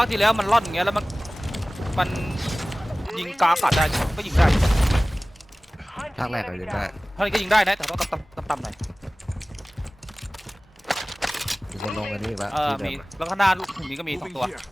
รั้งที่แล้วมันร่อนอย่างเงี้ยแล้วมันมันยิงกากัดได้ก็ยิงได้ภาคแรกเราเล่นได้เท่านี้ก็ยิงได้นะแต่ต้องต่ำต่ำต่ำหน่อยมีคนลงกันนี่อีกแล้วเออที่มีเดิมแล้วก็หน้าลูกถึงนี้ก็มีสอง Moving ตัว here.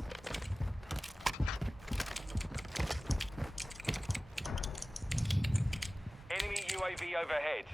Enemy UAV overhead.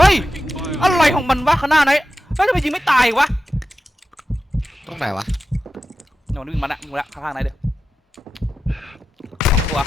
เฮ้ยอะไร ของมันวะข้างหน้าไหนแล้วทำไมยิงไม่ตายวะตรงไหนวะโน่นวิ่งมาละมึงละข้างๆไหนเด้อสองตัว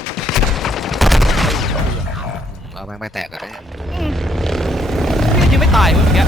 เอาแม่งไม่แตกอะพี่ยิงไม่ตายเว้ยเมื่อกี้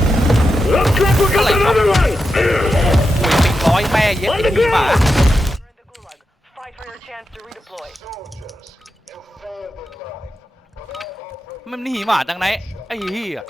Looks like we got another one! โอ้ยปิงร้อยแม่เย็ดไอ้ที่หมา You're in the gulag. Fight for your chance to redeploy. มันหนีหมาจังไหนไอ้เหี้ย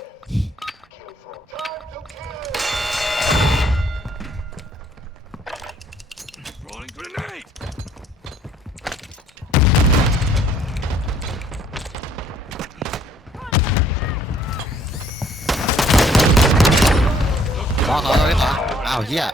ออ้าวเฮีย Get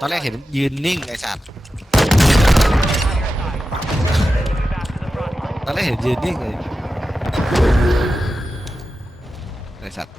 ตอนแรกเห็นยืนนิ่งไอ้สัตว์ on your side. Enemy back to the front. ตอนแรกเห็นยืนนิ่งเลยไอ้สัตว์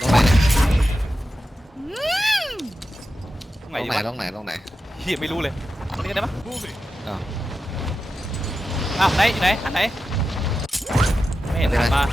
ตรงไหนเนี่ยไงตรงดีไหนวะตรงไหนตรงไหนเหี้ยไม่รู้เลยอันนี้กันได้ปะ Moving. อ้าวไหนอยู่ไหนอันไหนไม่เห็นหันมา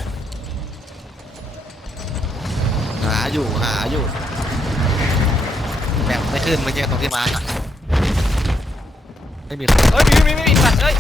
หาอยู่หาอยู่แบบ ไม่ขึ้นเมื่อกี้ตรงที่มาร์คอะไม่มีคนเอ้ยมีมีมีมีสัตว์เอ้ย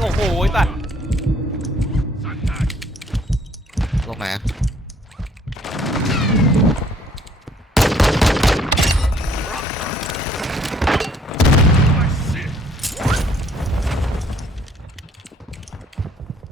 โอ้โหสัตว์ตรงไหนอะ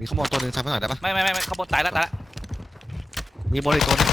มีขโมยตัวหนึ่งทำให้หน่อยได้ปะไม่ไม่ไม่ไม่ขบวนตายแล้วตายแล้วมีบริตัวหนึง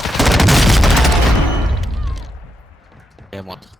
เอยหมด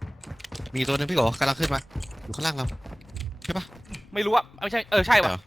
มีตัวหนึงพี่โกกำลังขึ้นมา อยู่ข้างล่างเรา ไม่รู้ว่าไม่ใช่เออใช่ว่ะเหรอ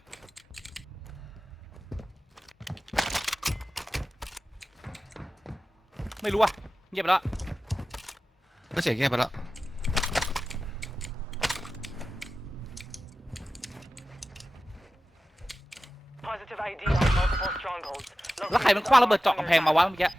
ไม่รู้ว่ะเงียบไปแล้วก็เสียงเงียบไปแล้ว Positive ID on multiple strongholds. แล้วใครมันคว้างระเบิดเจาะกำแพงมาวะเมื่อกี้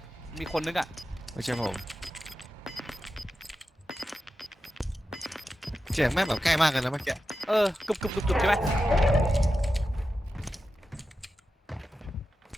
มีคนนึงอะไม่ใช่ผม เสียงแม่งแบบใกล้มากเลยนะเมื่อกี้เออกรุบกรุบกรุบกรุบใช่ไหม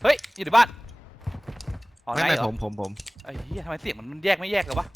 เฮ้ยอยู่ในบ้านอ๋อไม่ไหนไม่เหรผอมผมผมไอ้เหี้ยทำไมเสียงมันมันแยกไม่แยกกันวะ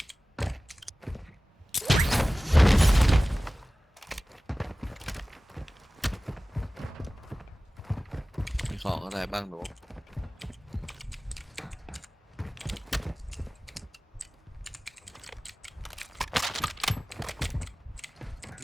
มีของอะไรบ้างหนู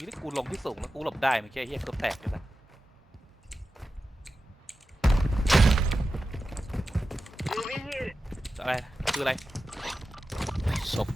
นี่กู ลงที่สูงแล้วกูหลบได้เมื่อกี้ไอ้เหี้ยเกือบแตกเลยนะ Moving here. อะไรคืออะไรศพ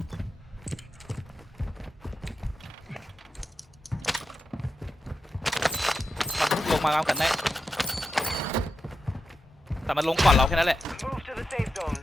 มันลงมาเอากันได้แต่มันลงก่อนเราแค่นั้นแหละ Move to the safe zone.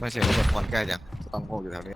ไม่เสียงระเบิดควันใกล้จังต้องโงกอยู่แถวนี้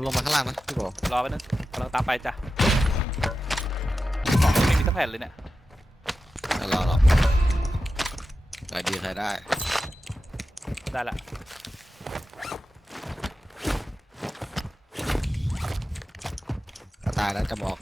ผมลงมาข้างล่างนะพี่โกรอไปนึงกำลังตามไปจ้ะของไม่มีสักแผ่นเลยเนี่ยไม่รอหรอกใครดีใครได้ได้ละก็ตายแล้วจะบอก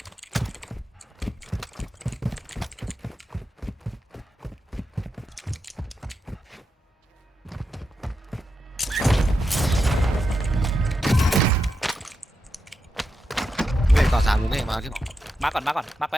มาร์กก่อนมาร์กก่อนมาร์กไป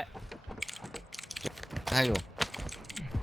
ให้อยู่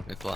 ในตัว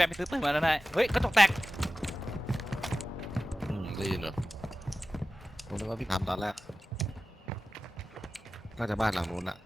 แวะไปซื้อปืนมาแล้วนายเฮ้ยกระจกแตกอืมได้ยินเหรอผมนึกว่าพี่ทำตอนแรกน่าจะบ้านหลังนู้นอะ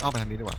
เอาไปทางนี้ดีกว่า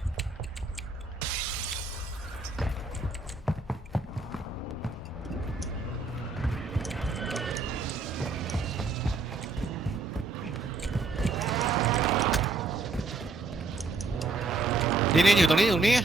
นี่นี่อยู่ตรงนี้อยู่ตรงนี้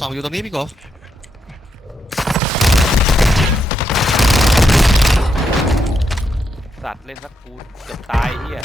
สองอยู่ตรงนี้พี่โก สัตว์ เล่นสักกูเกือบตายเฮีย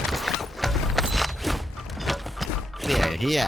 เนี่ยไอ้เฮีย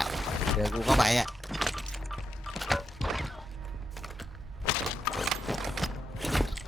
เดี๋ยวกูเข้าไปอะ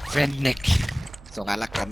เฟนเน็กส่งงานรักกัน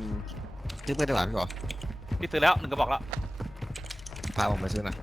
ซื้อเพื่อนได้หว่าพี่ก่อพี่ซื้อแล้วหนึ่งกระบอกแล้วพาผมไปซื้อหน่อย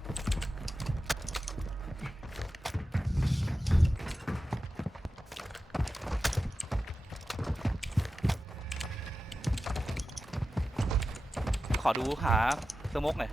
อดูหาสโมกหน่อย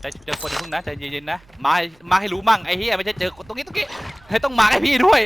ใจเจอคนอย่าเพิ่งนะใจเย็นๆนะมาให้มาให้รู้มั่งไอ้เฮียไม่ใช่เจอคนตรงนี้ตรงนี้ให้ต้องมาให้พี่ด้วย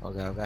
โอเคโอเค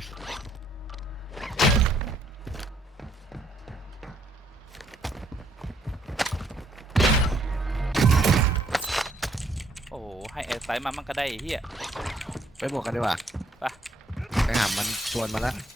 โอ้โหให้แอร์ไซส์มามั่งก็ได้ไอ้เฮียไปบวกกันดีกว่าไป ไปหามันชวนมาแล้วไ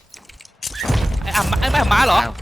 อ้อ่ำไอ้ไม่มาเหรออ้าว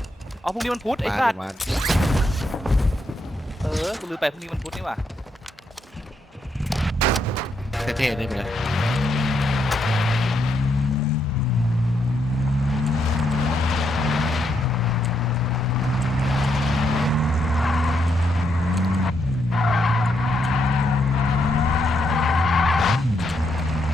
เอาพรุ่งนี้มันพุธไอ้มาสัตดิว์มาเออกูลืมไปพรุ่งนี้มันพุธนี่หว่าเท่ๆนี่ไปเลย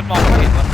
รถมองไม่เห็นวะ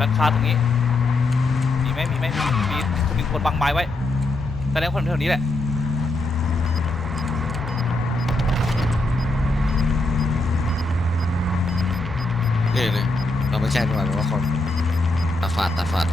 ร้านค้าตรงนี้ มีไหมมีไหมมีมีมีคนบังไม้ไว้แสดงว่าคนแถวนี้แหละนี่เลยเราไม่ใช่ดีกว่าหรือว่าคนตาฝาดตาฝาด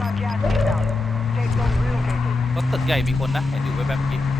Got gas inbound. Safe zone relocated. รถตึกใหญ่มีคนนะเห็นอยู่แบบๆเมื่อกี้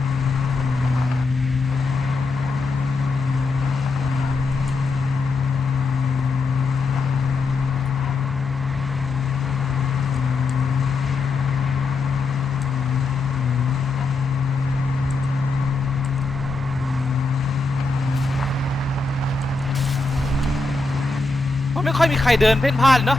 มันไม่ค่อยมีใครเดินเพ่นพ่านเนาะ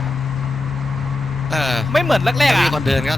เออไม่เหมือนแรกๆถ้าอะมีคนเดินก็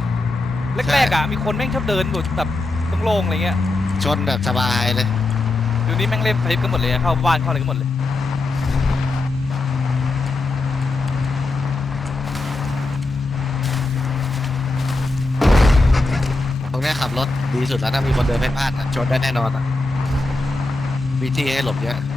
แรกๆอะมีคนแม่งชอบเดินแบบโล่งๆอะไรเงี้ยชนแบบสบายเลยเดี๋ยวนี้แม่งเล่นไฟกันหมดเลยอะเข้าบ้านเข้าอะไรกันหมดเลยตรงเนี้ยขับรถดีสุดแล้วถ้ามีคนเดินเพ่นพ่านอะชนได้แน่นอนอะมีที่ให้หลบเยอะ Friendly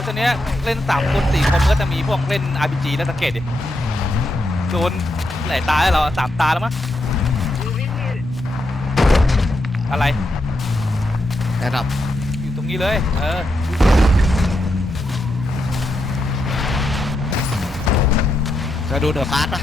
loadout เดี๋ยวตอนเนี้ยเล่นสามคนสี่คนก็จะมีพวกเล่น RPG แล้วสังเกตดิโดนหลายตาแล้วเราสามตาแล้วมั้ง Moving needed. อะไรแนะนอยู่ตรงนี้เลย เออำจะดูเดอะฟาสป่ะ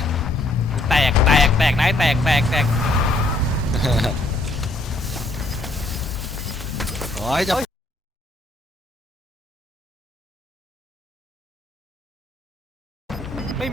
แตกแตกแตกนายแตกแตกแตกโอ้ยจะ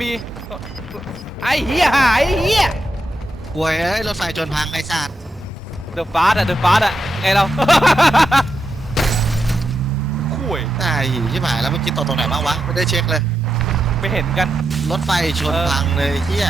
ไม่มีไอ้เหี้ยหายไอ้เหี้ยป่วยเอ้ยรถไฟชนพังไอ้สัตว์เดอะฟาสอะเดอะฟาสอะไงเราข่วยตายหิวชิบหายแล้วเมื่อกี้ตกตรงไหนบ้างวะ ไม่ได้เช็คเลย ไม่เห็นกัน รถไฟชนเออพังเลยเฮีย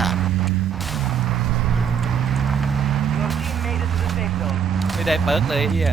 Your team made it to the safe zone. ไม่ได้เปิร์กเลยเหี้ย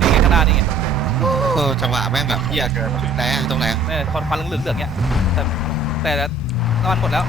นี่ไงข้างหน้านี่ไงเออจังหวะแม่งแบบเฮียเกินไหนอะตรงไหนอะ นี่ควันควันเหลืองๆๆเนี่ยแต่แต่ น้ำมันหมดแล้ว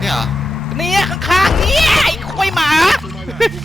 เนี่ยเหรอเนี่ยข้างๆเนี่ยไอ้ควายหมา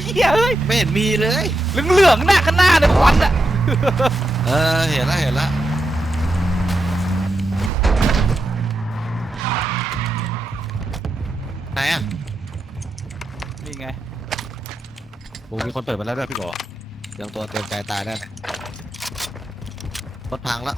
เหี้ยเอ้ยไม่เห็นมีเลย เหลืองๆน่ะข้างหน้าเนี่ยควันอะเออเห็นแล้วเห็นแล้วไหนอะนี่ไงโอ้มีคนเปิดมาแล้วด้วยพี่บอเตรียมตัวเตรียมใจตายได้เลยรถพังแล้ว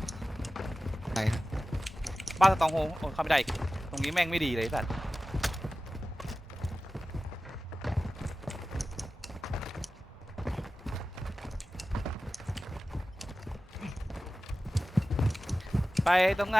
ไปบ้านสตองโฮโอ้เข้าไม่ได้อีก ตรงนี้แม่งไม่ดีเลยไอ้สัตว์ไปตรงไหน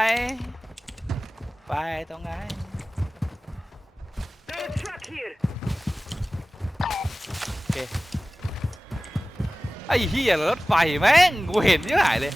ไปตรงไหน There's a truck here. ไอ้เหี้ยรถไฟแม่งกูเห็นที่ไหนเลย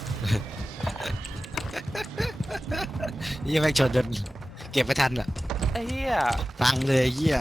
ยี่แม่งชนจนเก็บไม่ทันอะไอ้เหี้ยฟังเลยเหี้ย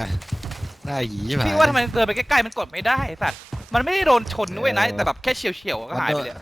หน้าหยีไป พี่ว่าทำไมเดินไปใกล้ๆมันกดไม่ได้ไอ้สัตว์มันไม่ได้โดนชนด้วยนะเออ แต่แบบแค่เฉียวๆก็หายไปเลย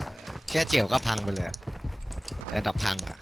แค่เจียวก็พังไปเลยอะไอ้ดับพังอะ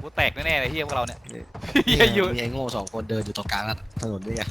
กูแตกแน่ๆเลยเฮียพวกเราเนี่ยนี่เฮียอยู่ มีไอ้โง่สองคนเดินอยู่ตรงกลางถนนนี่ไง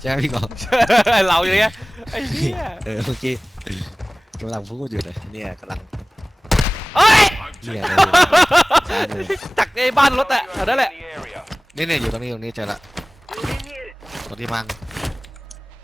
ใช่ไหมพี่กอล์ฟเราอยู่เนี่ยไอ้เหี้ยเออเมื่อกี้กำลังพูดอยู่เลยเนี่ยกำลังเอ้ยเนี่ยเลยซ้ายมือจากไอ้บ้านรถอะแถวนั้นแหละนี่เนี่ยอยู่ตรงนี้ตรงนี้เจอละ Moving here. ตรงที่มัง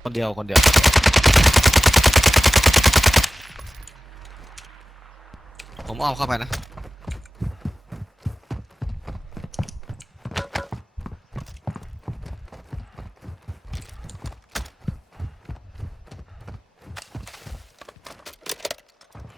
คนเดียวคนเดียวผมอ้อมเข้าไปนะ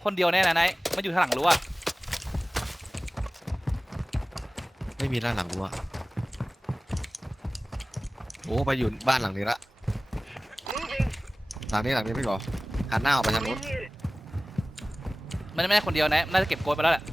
คนเดียวแน่นะไนท์มันอยู่ทางหลังรั้ว ไม่มีด้านหลังรั้วโอ้ไปอยู่บ้านหลังนี้ละ Moving. หลังนี้หลังนี้พี่กอล์ฟหันหน้าออกไปทางนู้น In here. มันไม่ได้คนเดียวนะน่าจะเก็บโกดไปแล้วแหละ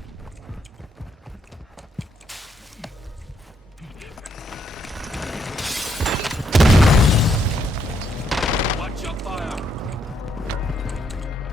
Watch your fire.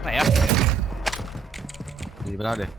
ไหนอะหนีไปแล้วเดี๋ยว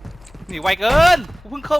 หนีไวเกินกูเพิ่งเข้า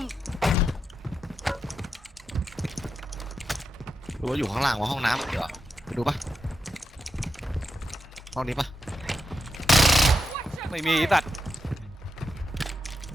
หรือ ว่าอยู่ข้างล่างว่าห้องน้ำเดี๋ยวอะไปดูปะห้องนี้ปะไม่มีไอ้สัตว์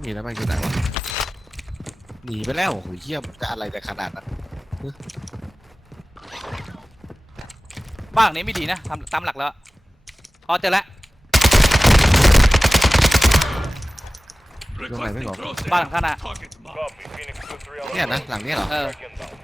มีแล้วมันคือไหนวะหนีไปแล้วโอ้โหเหี้ยมันจะอะไรแต่ขนาดนั้นบ้านหลังนี้ไม่ดีนะทำตามหลักแล้วอ๋อเจอแล้ว Requesting go. crosshair. Bang, Hana. Target marked. Copy. Phoenix 2-3 on เนี่ยนะ หลังนี้เหรอ เออเอ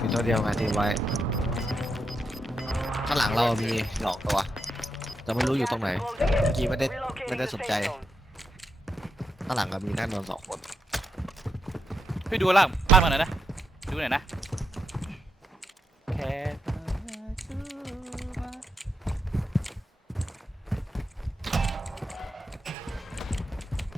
มีตัวเดียวไงทีมไว้ ข้างหลังเรามีสอกตัว แต่ไม่รู้อยู่ตรงไหน เมื่อกี้ไม่ได้ไม่ได้สนใจ ข้างหลังก็มีแน่นอนสองคน พี่ดูล่างบ้านมาหน่อยนะ ดูหน่อยนะแค่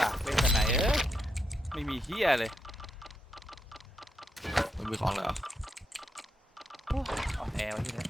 อะเป็นขนาดไหนเอ้ยไม่มีเฮียเลยมันมีของเลยเหรออ่อนแอไว้ที่ไหน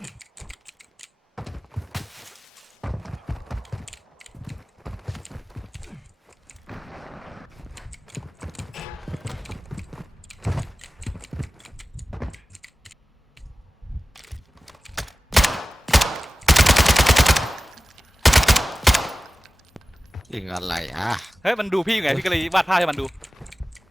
ยิงอะไรอะ เฮ้ย มันดูพี่อยู่ไง พี่ก็เลยวาดภาพให้มันดู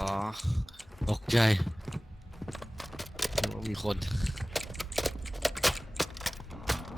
อ๋อตกใจนึกว่ามีคน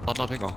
รถรถไปก่อน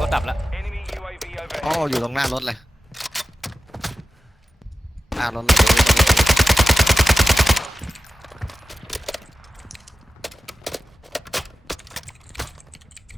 รถดับแล้ว Enemy UAV อ๋อ overhead. อยู่ตรงหน้ารถเลยหน้ารถเลย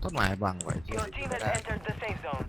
ต้นไม้บังไว้ที่ Your team has entered the safe zone.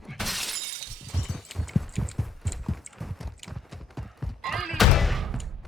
Enemy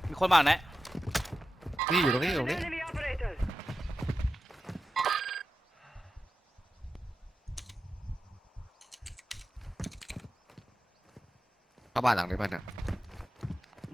มีคนมาไหนนี่อยู่ตรงนี้อยู่ตรงนี้ enemy operators. เข้าบ้านหลังนี้ป่ะเนี่ย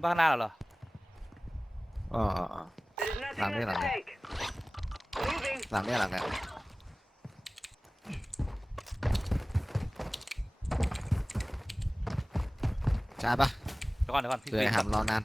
บ้านหน้าเราเหรออ๋ออ๋ออ๋อ There is nothing Làm đi, left làm to đi. take. Moving. หลังเนี้หลังเนี้ ใช่ปะเดี๋ยวก่อนเดี๋ยวก่อนพี่เผื่อปหามรอนาน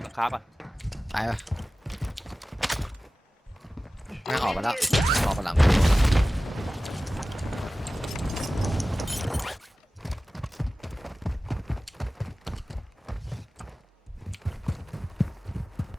หลังคาก่อนไาปะแม่ออกมาแล้วออกมาหลัง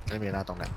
ไม่มีแล้วตรงนั้น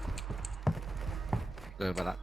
เดินไปละ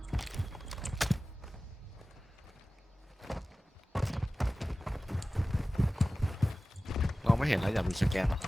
ไม่เห็นแล้วอย่ามีสแกนหรอ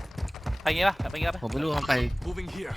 ไปงี้ปะไปงี้ปะผมไม่รู้ว่ามันไป Moving here.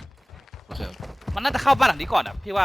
โอเคมันน่าจะเข้าบ้านหลังนี้ก่อนอะพี่ว่า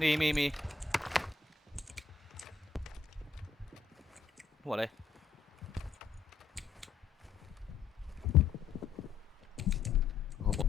มีมีมีหัวเลย โอ้โห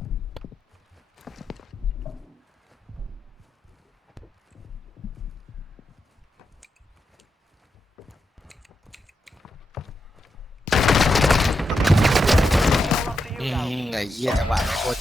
All up to อื you now. มไอ้เหี้ยจัง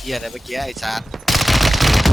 หวะโคตรเหี้ยเลยเมื่อกี้ไอ้ชาร์จ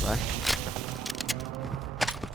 สวย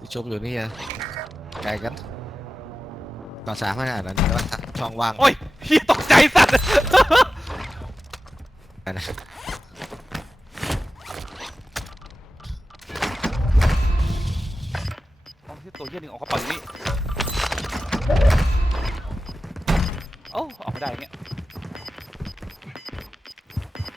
พี่ชมอยู่นี่อะไกลกันต่อสามขนาดนั้นนี่ว่าช่องว่าง โอ้ยพี่ตกใจสัตว์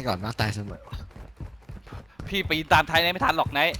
ให้ก่อนมากตายเสมอ พี่ปีนตามไทยไม่ทันหรอกไนท์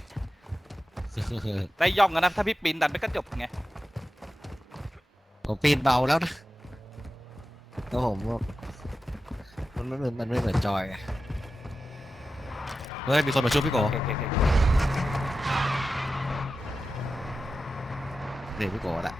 ได้ย่องกันนะถ้าพี่ปีนดันไปก็จบไงผมปีนเบาแล้วนะแล้วผมว่ามันไม่เหมือนมันไม่เหมือนจอยไงเฮ้ย มีคนมาช่วยพี่โกโอเคโอเคโอเคเดี๋ยวพี่โกละ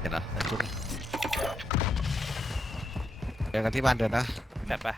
เห็นเหรอมาช่วยเดินกันที่บ้านเดินนะแบบไป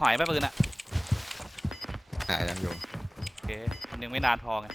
หายไปปืนอะหายังอยู่โอเคมันยังไม่นานพอไง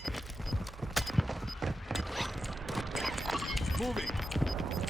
Moving.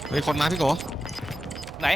เฮ้ยคนมาพี่โกไหน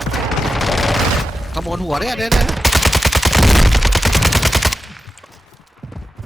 ขโมยหัวเนี่ยเดินเดิน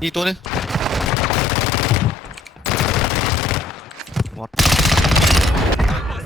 อีกตัวหนึง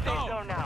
Safe zone now.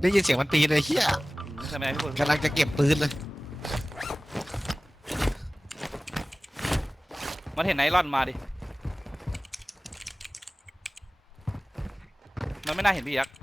ได้ยินเสียงมันตีเลยเฮียใช่ไหมพี่คุณกำลังจะเก็บปืนเลย มันเห็นไนลอนมาดิ มันไม่น่าเห็นพี่ยักษ์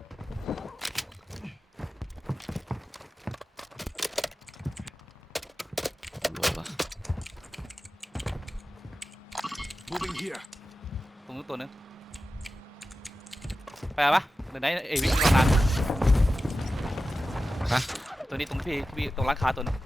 รวยปะ Moving here. ตรงนู้นตัวนึงไปปะเดี๋ยวไหนเอวิรอนานฮะ ตัวนี้ตรงพี่พี่ตรงร้านค้าตัวนึง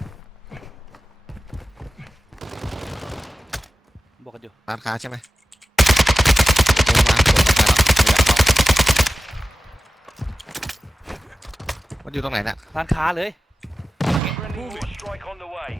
บอ กกันอยู่ร้านค้าใช่ไหมเดินมาเปิดราคาแล้วขยับเข้ามันอยู่ตรงไหนน่ะร้านค้าเลย Moving. Strike on the way.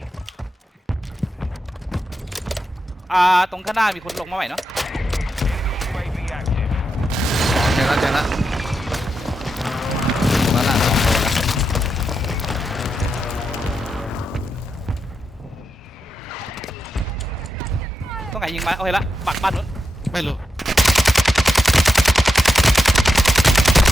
อ่าตรงข้างหน้ามีคนลงมาใหม่เนาะ UAV active. เจอแล้วเจอแล้ว ต้องไหนยิงมาโอเคละปักบ้านนู้นไม่รู้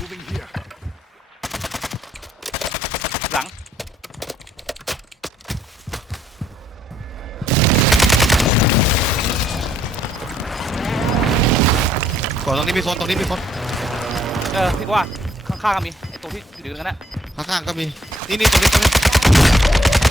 Moving here. หลังกดตรงนี้มีคนตรงนี้มีคนเออพี่ก็ว่าข้างๆก็มีไอตัวที่อยู่ตรงนั้นนะข้างๆก็มีนี่นี่ตรงนี้ตรงนี้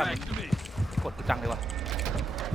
They Mấy bạn tagged me. กดกูจังเลยว่ะ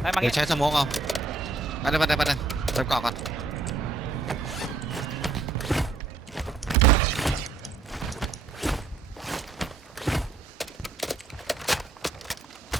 ได้มาเดี๋งี้ยวใช้สโมองเอาไปเลยไปเลยไปเลยเติมกรอกก่อน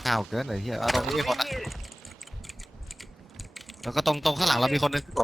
ข้าวเกินเลยเฮียเอาตรงนี้มีคนอะแล้วก็ตรงตรงข้างหลังเรามีคนนึงพี่โก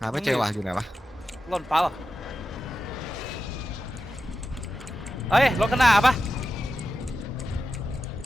หาไม่เจอว่ะอยู่ไหนวะล่นฟ้าเหรอเฮ้ยรถข้างหน้าปะ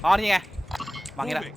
อ๋อนี่ไงวางอย่างนี้แหละ Moving.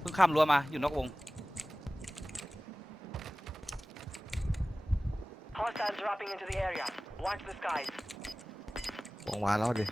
เพิ่งข้ามรั้วมาอยู่นอกวง Hostiles dropping into the area. Watch the skies. วงมาแล้วดิ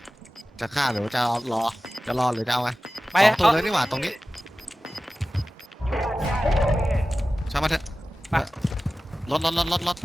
จะฆ่าหรือว่าจะเอารอ จะรอหรือจะเอาไงไปสองตัวเอาเลยนี่หว่าตรงนี้ You got gas moving in. ช่างมาเถอะไป รถรถรถรถรถ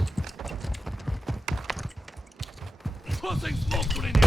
Tossing smoke grenade.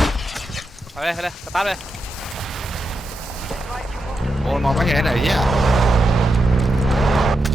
ไปเลยไปเลยสตาร์ทเลย Advise you move โอ้ยมองไม่เห็นไหนเฮีย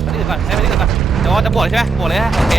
ไปที่อื่นก่อนให้ไปที่อื่นก่อนเดี๋ยวจะบวชใช่ไหมบวชเลยฮะโอเค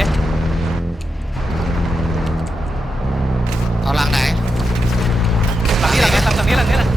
เอาหลังไหนหลังนี้หลังนี้หลังนี้หลังนี้หลัง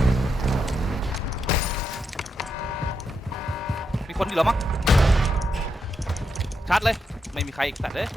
มีคนอยู่เหรอมั้งชาร์จเลยไม่มีใครอีกแต่เลย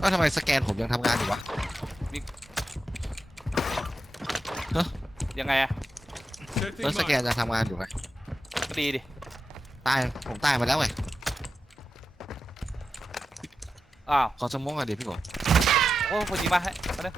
ก็ทำไมสแกนผมยังทำงานอยู่วะยังไงอะ Setting แล้วสแก mine. นจะทำงานอยู่ไหมก็ดีดิ ตายผมตายมาแล้วไงอ้าวขอสมองกันดิพี่โกโอ้คนจริงมาให้มาเลย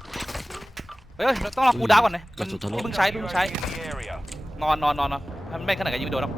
เฮ้ยต้องรอคูลดาวน์ก่อนเลยกระสุนทะลุ เพิ่งใช้เพิ่งใช้ In the area. นอนนอนนอนนอนถ้ามันไม่ขนาดกับยิงไม่โดนหรอก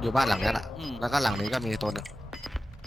อยู่บ้านหลังนี้แหละอืมแล้วก็หลังนี้ก็มีตัวหนึง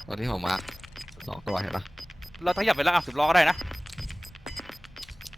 ตัวที่ผมมาสองตัวเห็นปะเราขยับไปแล้วอะสิบล้อก็ได้นะ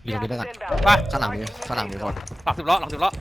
อยู่ตรงนี้ด้วยกัน inbound. ไปข้างหลังนี้ข้างหลังมีคนหลังสิบล้อหลังสิบล้อ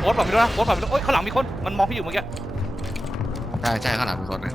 โอ๊ตปล่อยไปด้วยนะโอ๊ตปล่อยไปด้วยโอ๊ยข้างหลังมีคนมันมองพี่อยู่เมื่อกี้ใช่ใช่ข้างหลังมีคนนะ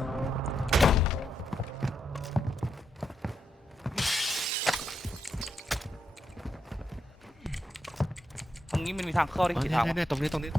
ตรงนี้มันมีทางเข้าได้เอ้ยกี่เนี่ทางยวะเนี่ยตรงนี้ตรงนี้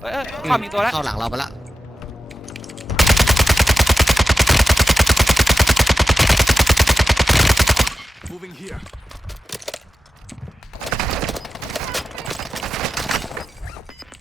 เอ้ยเอ้ยข้ามมีตัวแล้วเข้าหลังเราไปละ Moving here.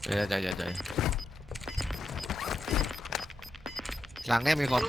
เดี๋ยวใจเย็นใจหลังเนี่ยมีคน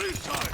Recharge.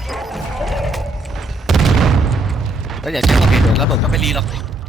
แล้วอย่าใช้ความผิดเดี๋ยวระเบิดก็ไม่รีหรอก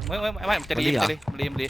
ไม่ไม่ไม่ไม่มันจะรีมันมันรีจะเหรอรีมันรีมันรี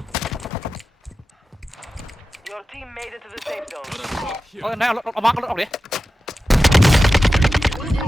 Your team made it to the safe zone. Got a drop เอ้ย here. นายเอารถเอามาร์คเอารถออกดิ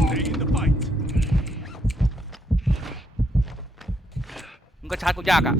Stay in the fight. มัน ก็ชาร์จกูยากอะ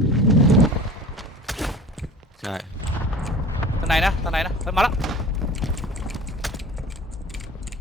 ใช่ทนายนะทนายนะเฮ้ยมาแล้ว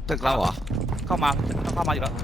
ตึกเราเหรอเข้ามาต้องเข้ามาอยู่แล้ว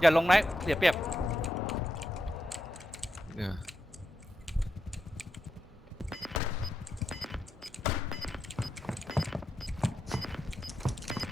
อย่าลงนะเสียเปรียบเนี่ย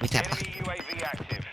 มีแท็บปะ Enemy UAV active.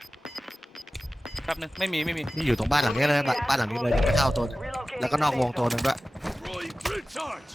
แป๊บนึง ไม่มีไม่มีนี่อยู่ตรงบ้านหลังนี้เลยบ้านบ้านหลังนี้เลยยังไม่เข้าตัวหนึ่ง Relocating แล้วก็นอกวงตัวหนึ่งด้วย Roy, recharge.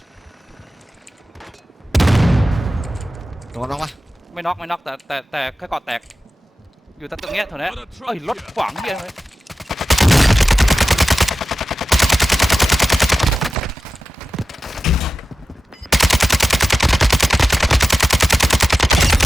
โดนน้องปะไม่น็อกไม่น็อกแต่แต่แต่แค่กอดแตก อยู่แต่ตรงเนี้ยเท่านั้น Got a เอ้ย truck รถ here. ขวางเฮียเลย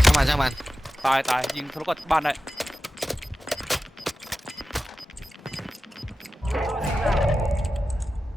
ช่างมันช่างมันตายตายยิงทะลุกับบ้านได้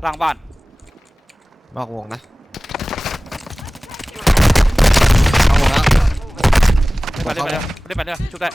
ร่างบ้านนอกวงนะเข้าวงแล้วไปเลยไปเลยไปเลยไปเลยชุบได้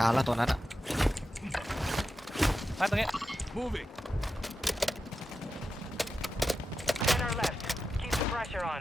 ตามแล้วตัวนั้นอะนั่นตรงนี้ Moving. Center left. Keep the pressure on.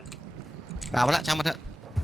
ตามมาแล้วช่างมันเถอะ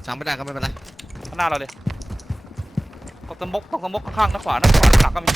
ช่างไม่ได้ก็ไม่เป็นไรข้างหน้าเราเลยตรงสมกตรงสมกข้างๆด้านขวาด้านขวาหลังก็มี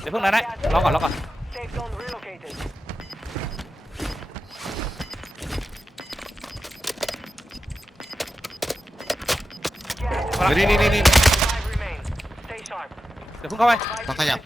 เดี๋ยวเพิ่งนะนะรอก่อนรอก่อน Safe zone relocated. มาเดี๋ยวแล้วนี่นี่นี่นี่ พุ่งเข้าไปมาขยับ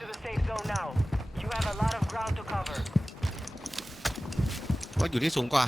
ว่าอยู่ที่สูงกว่า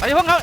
อะไรพุ่งเข้า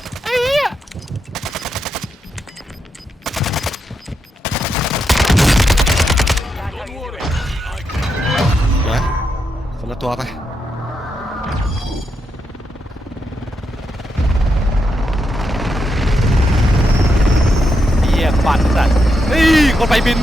คนละตัวไป เหี้ยฟันสัตว์นี่คนไฟบิน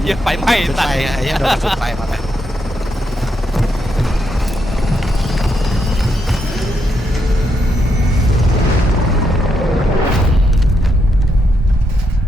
เหี้ยไฟไหม้จุดสัไฟตว์ไอ้เหี้ยโดนจุดไฟมาแล้ว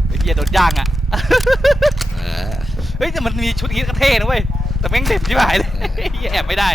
ไอ้เหี้ยโดนย่างอะ เออเฮ้ยแต่มันมีชุดนี้ก็เท่นะเว้ย แต่แม่งเด็ดชิบหายเลยเออเหี้ยแอบไม่ได้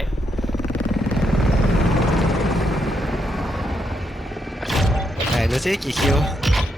ไหนดูซิกี่คิว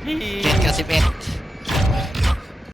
พี่เจ็ดกับสิบเอ็ด